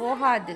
போகாது.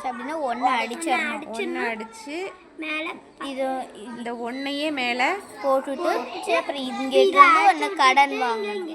சரி, அப்படின்னா ஒன்று அடிச்சிடணும். ஒன்று அடித்து மேலே இது இந்த ஒன்றையே மேலே போட்டுட்டு அப்புறம் இங்கே இருந்து ஒன்று கடன் வாங்கணும்.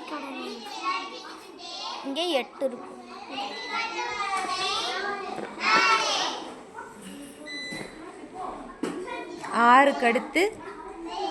இங்கே எட்டு இருக்கும். ஆறுக்கு அடுத்து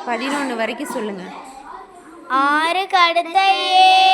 பதினொன்று வரைக்கும் சொல்லுங்கள் ஆறுக்கு அடுத்த ஏழு.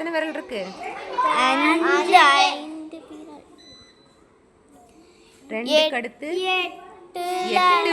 எத்தனை விரல் இருக்கு? ரெண்டுக்கு அடுத்து எட்டு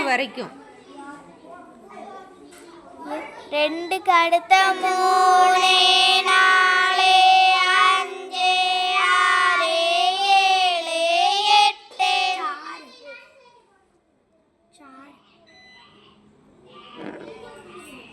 வரைக்கும். ரெண்டுக்கு அடுத்த மூணு நாலு அஞ்சு ஆறு ஏழு எட்டு.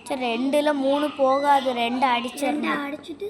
சரி ரெண்டுல மூணு போகாது ரெண்டு அடிச்சிடணும். அடிச்சுட்டு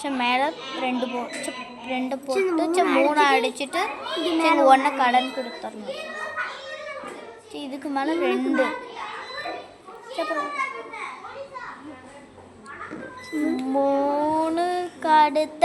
சரி மேலே ரெண்டு போ ரெண்டு போட்டு சரி மூணு அடிச்சுட்டு சரி ஒன்று கடன் கொடுத்துடணும். சரி இதுக்கு மேலே ரெண்டு. மூணு கடுத்த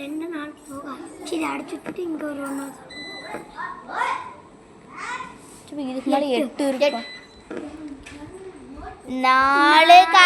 ரெண்டு நாள் போகாது சரி அடிச்சு விட்டுட்டு இங்கே ஒரு ஒன்று சரி, இதுக்கு மேலே எட்டு இருக்கும் நாலு கடுத்த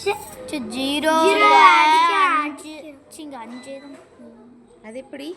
சரி, ஜீரோ அது எப்படி?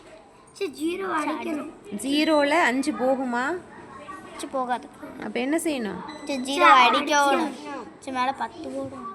ஜீரோ ஜீரோவில் அஞ்சு போகுமா? சரி, போகாது. அப்போ என்ன செய்யணும்? ஜீரோ அடிக்கணும் மேலே பத்து போடும்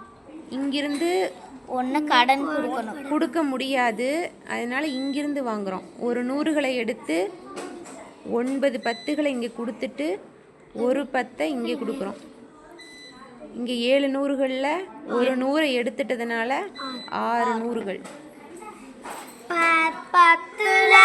இங்கிருந்து ஒன்று கடன் கொடுக்கணும். கொடுக்க முடியாது. அதனால இங்கிருந்து வாங்குறோம். ஒரு நூறுகளை எடுத்து ஒன்பது பத்துகளை இங்கே கொடுத்துட்டு ஒரு பத்தை இங்கே கொடுக்குறோம். இங்கே ஏழு நூறுகளில் ஒரு நூறை எடுத்துட்டதுனால ஆறு நூறுகள். பத்துல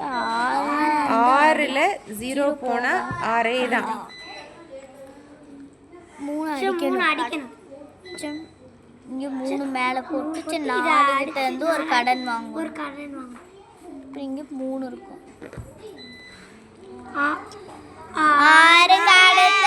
ஆறில் ஜீரோ போனால் ஆறே தான். மூணு அடிக்கணும். இங்க மூணு மேலே போட்டு சரி, நாலு கிட்ட இருந்து ஒரு கடன் வாங்குவோம். ஒரு கடன் வாங்க அப்புறம் இங்க மூணு இருக்கும். ஆறு கடுத்த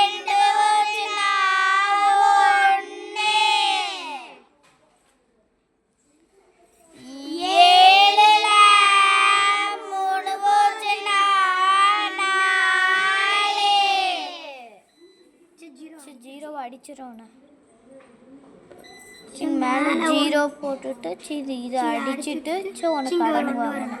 மேலே ஜீரோ போட்டுட்டு சரி இதை அடிச்சிட்டு சரி உனக்கு கடன் வாங்கணும்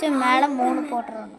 சரி மேலே மூணு போட்டுறணும்.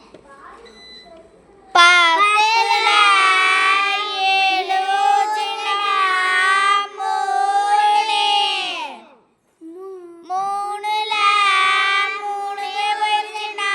போச்சுன்னா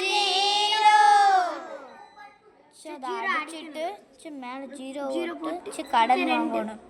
ஜீரோ. மேலே ஜீரோ போட்டு கடன் வாங்கணும்.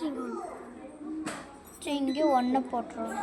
சரி இங்கே ஒன்று போட்டுரும்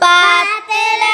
பத்தில்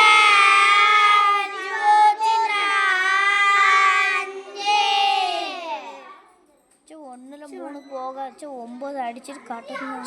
ஒன்றில் மூணு போகாச்சு ஒம்பது அடிச்சுட்டு காட்டணும்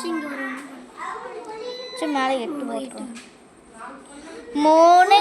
சரி மேலே எட்டு போட்டுரும் மூணு